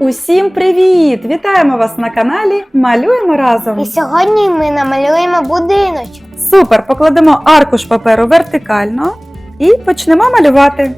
Усім привіт! Вітаємо вас на каналі Малюємо разом. І сьогодні ми намалюємо будиночок. Супер! Покладемо аркуш паперу вертикально і почнемо малювати.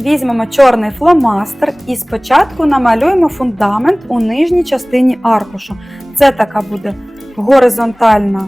Візьмемо чорний фломастер і спочатку намалюємо фундамент у нижній частині аркушу. Це така буде горизонтальна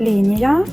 лінія.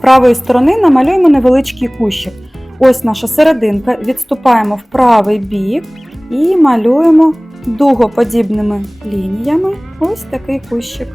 Правої сторони намалюємо невеличкий кущик. Ось наша серединка. Відступаємо в правий бік і малюємо дугоподібними лініями ось такий кущик.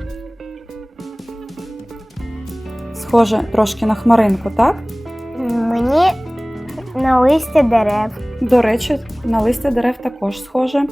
Схоже трошки на хмаринку, так? Мені на листя дерев. До речі, на листя дерев також схоже.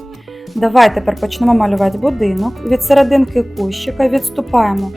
Давай тепер почнемо малювати будинок. Від серединки кущика відступаємо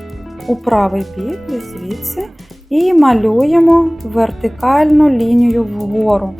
у правий бік і звідси і малюємо вертикальну лінію вгору.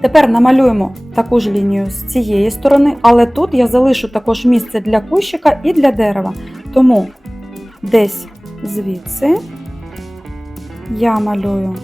Тепер намалюємо таку ж лінію з цієї сторони, але тут я залишу також місце для кущика і для дерева. Тому десь звідси я малюю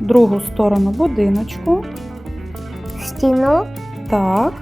другу сторону будиночку. Стіну. Так.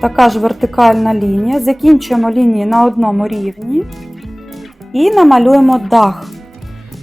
Така ж вертикальна лінія. Закінчуємо лінії на одному рівні і намалюємо дах.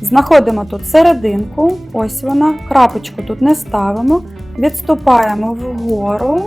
Знаходимо тут серединку, ось вона, крапочку тут не ставимо, відступаємо вгору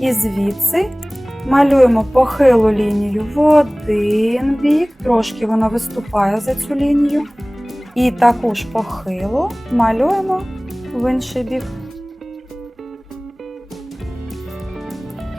і звідси малюємо похилу лінію в один бік, трошки вона виступає за цю лінію. І таку ж похилу малюємо в інший бік.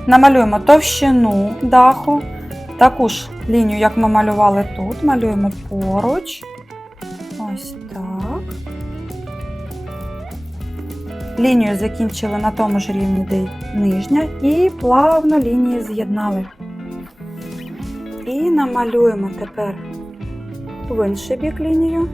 Намалюємо товщину даху, таку ж лінію, як ми малювали тут, малюємо поруч. Ось так. Лінію закінчили на тому ж рівні, де й нижня, і плавно лінії з'єднали. І намалюємо тепер в інший бік лінію.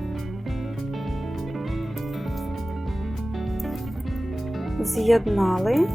З'єднали.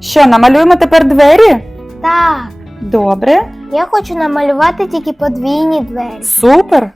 Що, намалюємо тепер двері? Так. Добре. Я хочу намалювати тільки подвійні двері. Супер.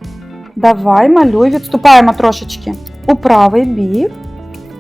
Давай малюй, відступаємо трошечки у правий бік.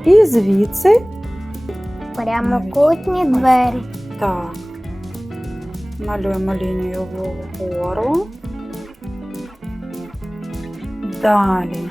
І звідси. Прямокутні двері. Так. Малюємо лінію вгору. Далі.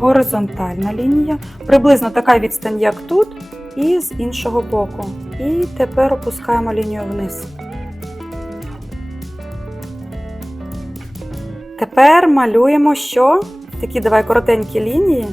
Горизонтальна лінія. Приблизно така відстань, як тут, і з іншого боку. І тепер опускаємо лінію вниз. Тепер малюємо що? Такі давай коротенькі лінії.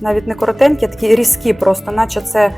Навіть не коротенькі, а такі різкі просто, наче це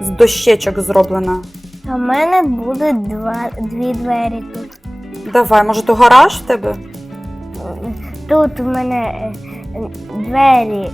з дощечок зроблено. А в мене буде два, дві двері тут. Давай, може, то гараж в тебе? Тут в мене е, двері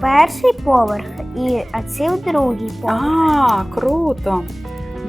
перший поверх, і, а ці в другий поверх. А, круто.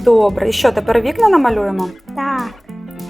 Добре. І що, тепер вікна намалюємо? Так.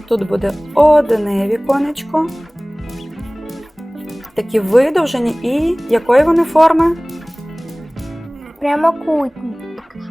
Тут буде одне віконечко. Такі видовжені і якої вони форми? Прямокутні.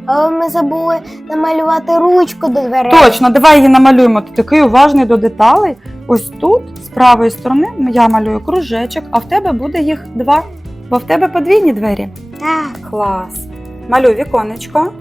Але ми забули намалювати ручку до дверей. Точно, давай її намалюємо. Ти такий уважний до деталей. Ось тут, з правої сторони, я малюю кружечок, а в тебе буде їх два. Бо в тебе подвійні двері. Так. Клас. Малюй віконечко.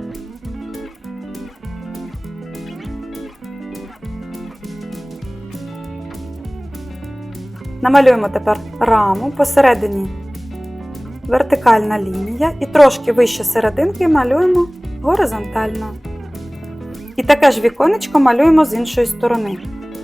Намалюємо тепер раму посередині вертикальна лінія і трошки вище серединки малюємо горизонтально. І таке ж віконечко малюємо з іншої сторони.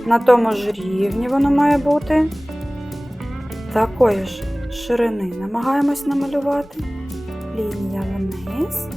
На тому ж рівні воно має бути. Такої ж ширини намагаємось намалювати. Лінія вниз.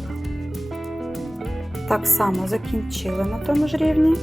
Так само закінчили на тому ж рівні.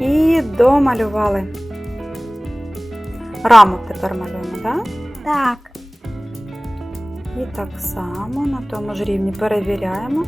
І домалювали. Раму тепер малюємо, так? Так. І так само на тому ж рівні перевіряємо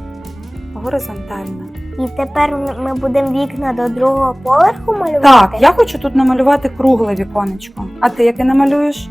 горизонтально. І тепер ми будемо вікна до другого поверху малювати. Так, я хочу тут намалювати кругле віконечко. А ти яке намалюєш?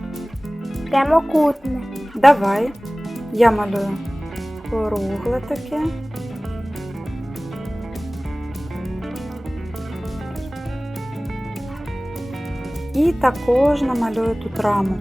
Прямокутне. Давай. Я малюю кругле таке. І також намалюю тут раму.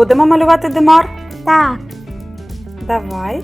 Будемо малювати димар? Так. Давай.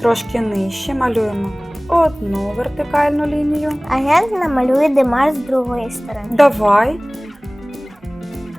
Трошки нижче малюємо одну вертикальну лінію. А я намалюю димар з другої сторони. Давай.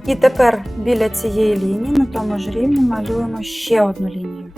І тепер біля цієї лінії на тому ж рівні малюємо ще одну лінію.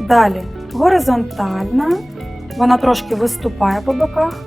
Далі горизонтальна, вона трошки виступає по боках,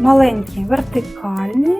маленькі вертикальні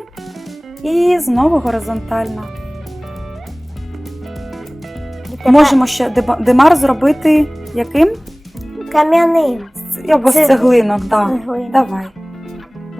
і знову горизонтальна. Можемо ще демар зробити яким? кам'яним. Або з цеглинок, так. Цеглинок. Давай.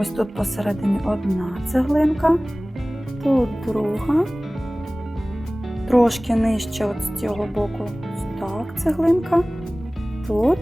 Ось тут посередині одна цеглинка, тут друга. Трошки нижче от з цього боку. Так, цеглинка. Тут.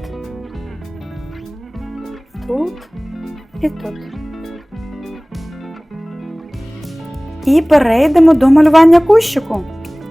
Тут і тут. І перейдемо до малювання кущику.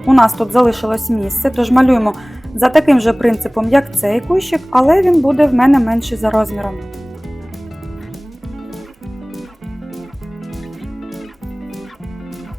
У нас тут залишилось місце, тож малюємо за таким же принципом, як цей кущик, але він буде в мене менший за розміром.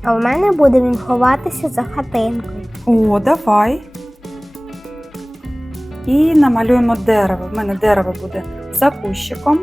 А в мене буде він ховатися за хатинкою. О, давай. І намалюємо дерево. В мене дерево буде за кущиком.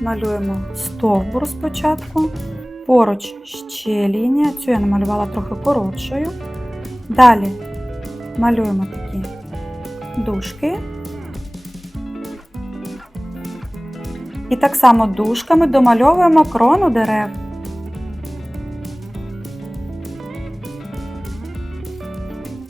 Малюємо стовбур спочатку. Поруч ще лінія. Цю я намалювала трохи коротшою. Далі малюємо такі дужки. І так само дужками домальовуємо крону дерев.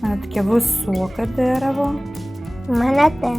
У мене таке високе дерево. У мене теж.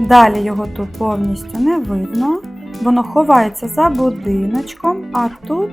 Далі його тут повністю не видно. Воно ховається за будиночком, а тут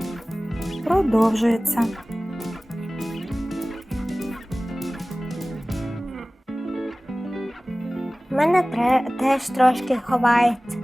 продовжується. У мене теж трошки ховається.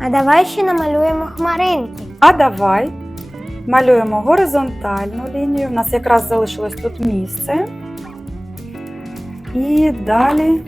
А давай ще намалюємо хмаринки. А давай малюємо горизонтальну лінію. У нас якраз залишилось тут місце. І далі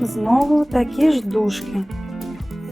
знову такі ж дужки.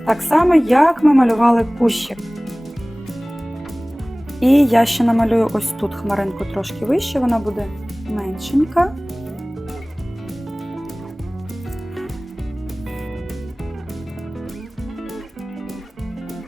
Так само, як ми малювали кущик. І я ще намалюю ось тут хмаринку трошки вище, вона буде меншенька.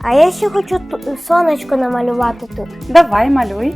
А я ще хочу сонечко намалювати тут. Давай, малюй.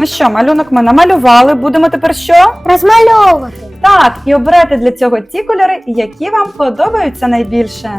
Ну що, малюнок ми намалювали. Будемо тепер що? Розмальовувати. Так, і оберете для цього ті кольори, які вам подобаються найбільше.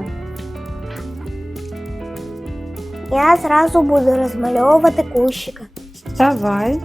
Я зразу буду розмальовувати кущика. Давай.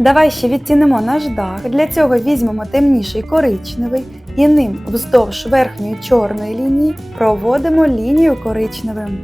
Давай ще відтінемо наш дах. Для цього візьмемо темніший коричневий і ним вздовж верхньої чорної лінії проводимо лінію коричневим.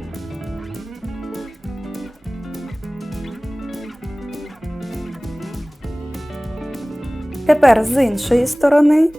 Тепер з іншої сторони.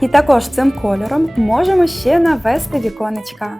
І також цим кольором можемо ще навести віконечка.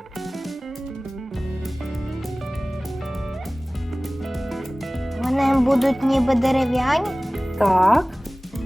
Будуть ніби дерев'яні. Так.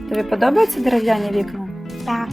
Тобі подобаються дерев'яні вікна? Так.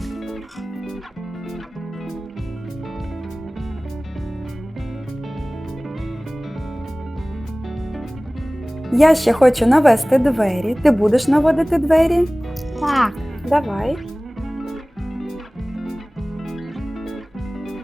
Я ще хочу навести двері. Ти будеш наводити двері? Так. Давай.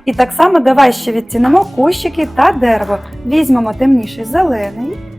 І так само давай ще відтінемо кущики та дерево. Візьмемо темніший зелений.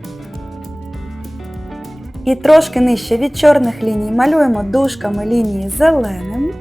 І трошки нижче від чорних ліній малюємо дужками лінії зеленим.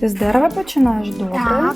Ти з дерева починаєш добре. Так.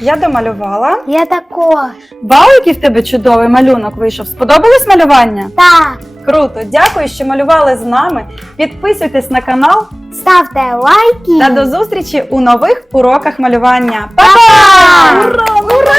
Я домалювала. Я також. Вау, який в тебе чудовий малюнок вийшов. Сподобалось малювання? Так. Круто! Дякую, що малювали з нами. Підписуйтесь на канал Ставте лайки. та до зустрічі у нових уроках малювання. Па-па! Ура! Ура!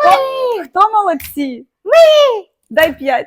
Хто, хто молодці? Ми! Дай п'ять.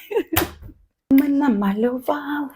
Ми намалювали.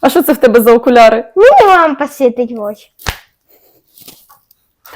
А що це в тебе за окуляри? Мені вам посвітить в очі.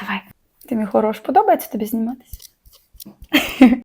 Давай. Ти мій хорош, подобається тобі зніматися?